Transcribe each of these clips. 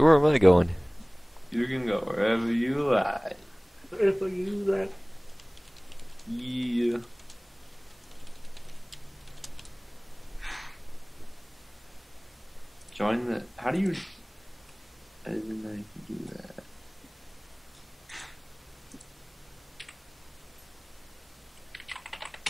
So where am I going? You can go wherever you like. If I use that. Yeah. Join the. How do you? I didn't know you could do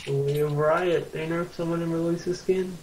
that. We have Riot. They nerfed someone and release a skin.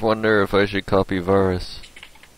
Wonder if I should copy Varus.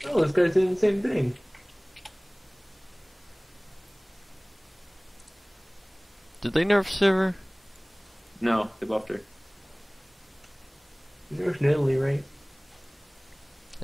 Oh, this guy's doing the same thing. Did they nerf Sivir? No, they buffed her. He nerfed Nidalee, right?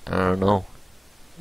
I don't know.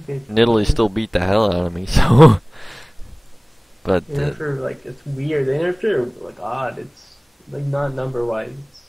Okay. Nidalee still beat the hell out of me, so. but They uh, nerfed her, like, it's weird. They nerfed her, like, odd. It's, like, not number-wise. It's,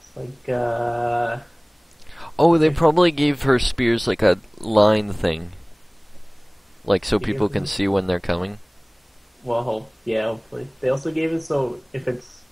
it's like, uh... oh, they probably gave her spears like a line thing, like so people can see when they're coming. Well, yeah, hopefully. They also gave it so if it's.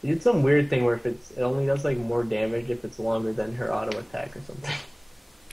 They did some weird thing where if it's it only does like more damage if it's longer than her auto attack or something.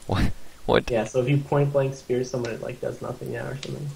What? What? Yeah, so if you point blank spear someone, it like does nothing now or something.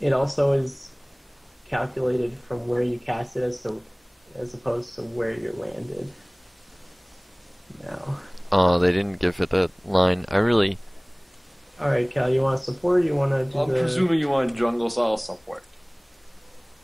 It also is calculated from where you cast it as to as opposed to where you're landed. Now, Oh, they didn't give it a line. I really. all right, Cal, you want to support? Or you want to do I'm the? presuming you want jungle style support.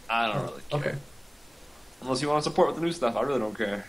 I don't really care. Okay. Unless you want to support with the new stuff, I really don't care.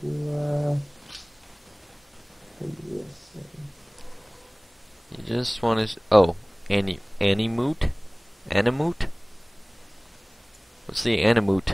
Do, uh, do. You just want to. Oh, Annie. Animute? Animute? What's the Animute?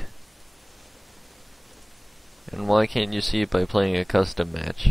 And why can't you see it by playing a custom match?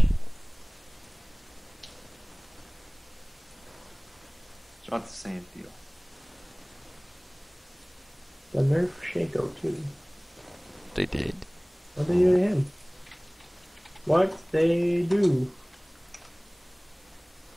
It's not the same deal. The Nerf Shaco too. They did. What they do to him? What they do?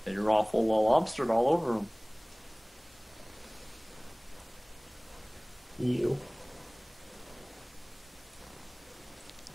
And you're all full of lobster all over them. You.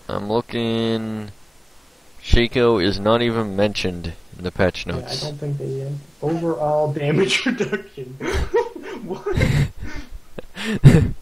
I'm looking. Shaco is not even mentioned in the patch Yeah, I don't think they did. Overall damage reduction. what?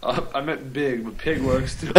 Uh, I meant big, but pig works too.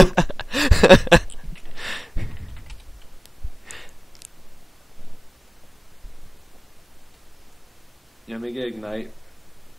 Yeah, make it ignite.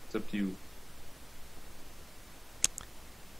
It's up to you.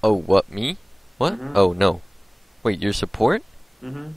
oh, what? Me? What? Mhm. Oh, no. Wait, your support? Mm-hmm.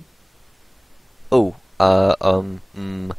Oh, uh, um, mm.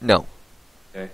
No. Okay.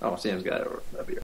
Oh, Sam's got it. That'd be